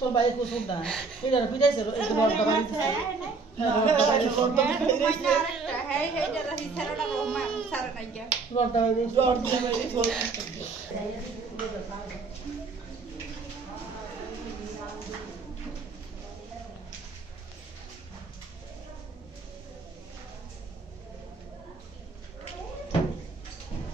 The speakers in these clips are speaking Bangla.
não bem com o soldado. Filha, cuidado, eu tô morrendo com a minha Dua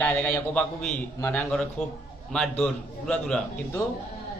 direct আইয়া মানে আঙ্গরে খুব মার দৌড় দূরা দূরা কিন্তু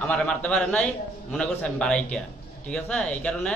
আমারে মারতে পারে নাই মনে করছে আমি বাড়াইটা ঠিক আছে? এই কারণে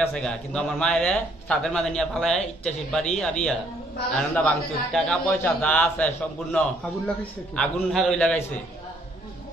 গেছে গা। কিন্তু আমার মায়ের তাদের মাঝে নিয়ে ফালায় ইচ্ছাশীল বাড়ি আর ইয়া। আনন্দা ভাঙচুর টাকা পয়সা যা আছে সম্পূর্ণ। আগুন লাগাইছে কি? আগুন হারই লাগাইছে।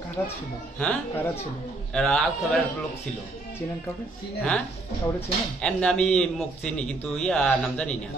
কারা ছিল? হ্যাঁ? কারা ছিল? এরা আউটখাবার লোক ছিল। চিনেন কাউকে? হ্যাঁ? কাউরে চিনেন? এমনি আমি মুখ চিনি কিন্তু ইয়া নাম জানি না।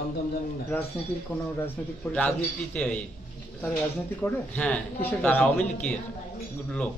রাজনীতির কোন রাজনৈতিক রাজনীতিতে ওই তারা রাজনীতি করে? হ্যাঁ কিসের তারা? আওয়ামী লীগের লোক।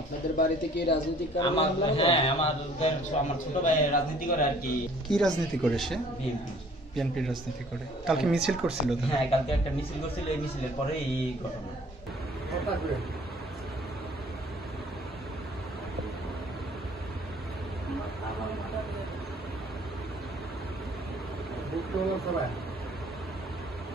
আপনাদের বাড়িতে কি রাজনীতি করে আমার হ্যাঁ? আমাদের আমার ছোট ভাই রাজনীতি করে আর কি। কি রাজনীতি করে সে? বিএনপি। বিএনপির রাজনীতি করে। কালকে মিছিল করছিল তো? হ্যাঁ কালকে একটা মিছিল করছিল এই মিছিলের পরে এই ঘটনা।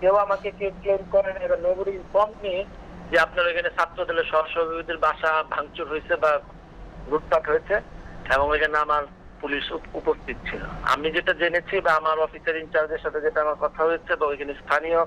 কেউ আমাকে কেউ ক্লেম করেন এবার নোবডি ইনফর্ম মি যে আপনার এখানে ছাত্র দলের সহসভাপতিদের বাসা ভাঙচুর হয়েছে বা লুটপাট হয়েছে এবং এখানে আমার পুলিশ উপ- উপস্থিত ছিল। আমি যেটা জেনেছি বা আমার অফিসার ইনচার্জের সাথে যেটা আমার কথা হয়েছে বা ওইখানে স্থানীয়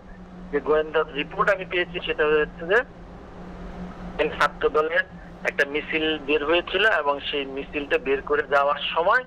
যে গোয়েন্দা রিপোর্ট আমি পেয়েছি সেটা হচ্ছে যে ছাত্র দলের একটা মিছিল বের হয়েছিল এবং সেই মিছিলটা বের করে যাওয়ার সময়,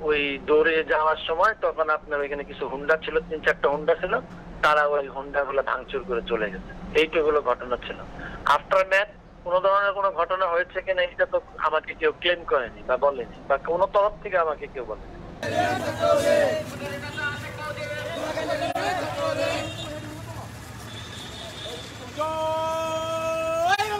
ওই দৌড়ে যাওয়ার সময় তখন আপনার ওইখানে কিছু হুন্ডা ছিল, তিন চারটা হুন্ডা ছিল। তারা ওই হুন্ডা গুলো ভাঙচুর করে চলে গেছে। এইটুকুলো ঘটনা ছিল। আফটার ম্যাচ কোন ধরনের কোনো ঘটনা হয়েছে কিনা এটা তো আমাকে কেউ ক্লেম করেনি বা বলেনি বা কোনো তরফ থেকে আমাকে কেউ বলেনি।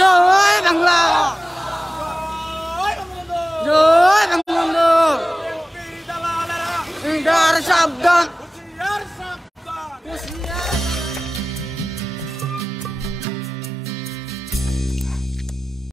জয় বাংলা। জয় বঙ্গবন্ধু সাবধান।